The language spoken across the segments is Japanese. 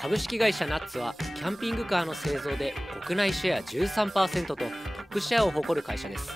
株式会社ナッツはキャンピングカーの製造で国内シェア13%とトップシェアを誇る会社です。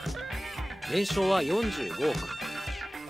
年商は45億。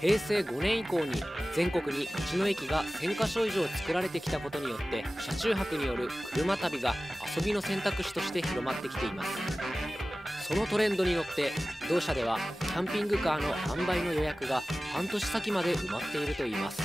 平成5年以降に全国に道の駅が1000カ所以上作られてきたことによって車中泊による車旅が遊びの選択肢として広まってきています。そのトレンドによって同社ではキャンピングカーの販売の予約が半年先まで埋まっているといいます。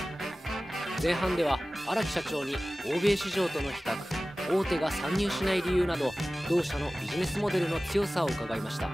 前半では荒木社長に欧米市場との比較大手が参入しない理由など同社のビジネスモデルの強さを伺いました。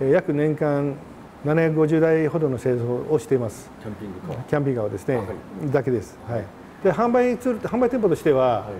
約年間750台ほどの製造をしています。キャンピングカー。キャンピングカーをですね、はい。だけです、はい、で販売ツール販売店舗としては、はい。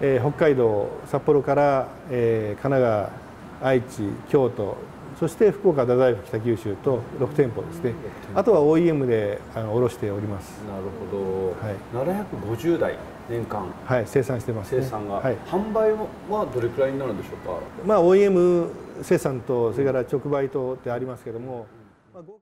えー北海道札幌から、えー神奈川愛知京都そして福岡太宰府北九州と6店舗ですね。あとは OEM であの卸しております。なるほど、750台年間。はい生産してます、ね、生産が、はい。販売はどれくらいになるんでしょうか？まあ OEM 生産とそれから直売とってありますけども、まあ合